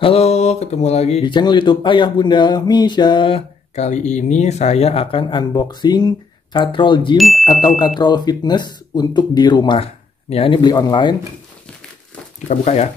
Halo, ketemu lagi di channel YouTube Ayah Bunda Misha. Kali ini saya akan unboxing katrol gym atau katrol fitness untuk di rumah. Ya, ini beli online. Kita buka ya.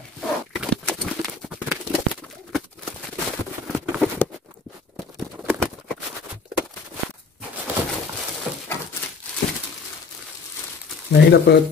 Nah ini dapat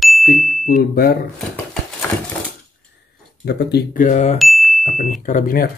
stick pull bar dapat tiga apa nih karabiner.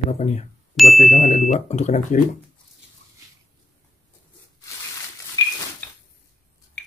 Berapa nih buat pegang ada dua untuk kanan kiri.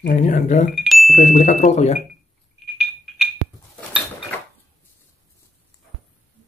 Nah ini ada apa yang sebelah katrol ya?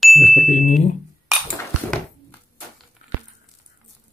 Nah, seperti ini.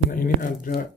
Nah ini ada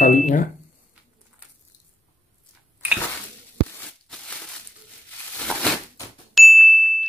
talinya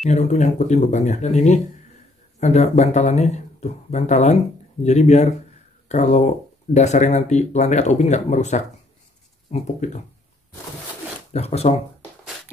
ini ada untuk nyangkutin bebannya. Dan ini ada bantalannya. Tuh bantalan. Jadi biar kalau dasarnya nanti lantai atau ubin nggak merusak empuk gitu. Udah kosong.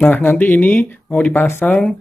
Nah nanti ini mau dipasang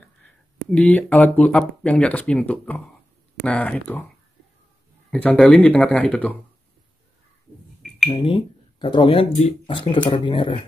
di alat pull up yang di atas pintu. Tuh. Nah itu. Dicantelin di tengah-tengah itu tuh. Nah ini katrolnya dimasukin ke karabiner ya.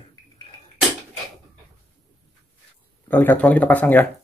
Tali katrolnya kita pasang ya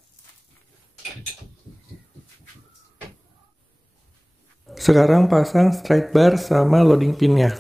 Sekarang pasang straight bar sama loading pinnya.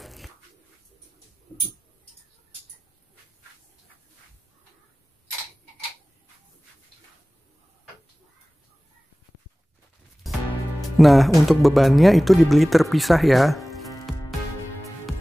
Nah, untuk bebannya itu dibeli terpisah ya.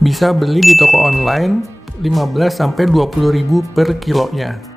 Bisa beli di toko online 15-20 ribu per kilonya.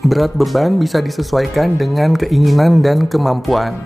Berat beban bisa disesuaikan dengan keinginan dan kemampuan.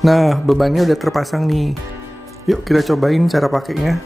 Nah, bebannya udah terpasang nih. Yuk kita cobain cara pakainya.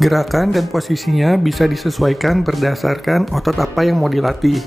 Gerakan dan posisinya bisa disesuaikan berdasarkan otot apa yang mau dilatih.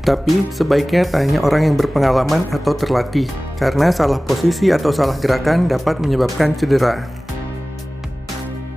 Tapi sebaiknya tanya orang yang berpengalaman atau terlatih, karena salah posisi atau salah gerakan dapat menyebabkan cedera.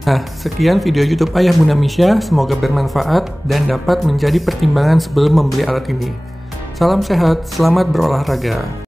Nah, sekian video YouTube Ayah Bunda Misha, semoga bermanfaat dan dapat menjadi pertimbangan sebelum membeli alat ini. Salam sehat, selamat berolahraga.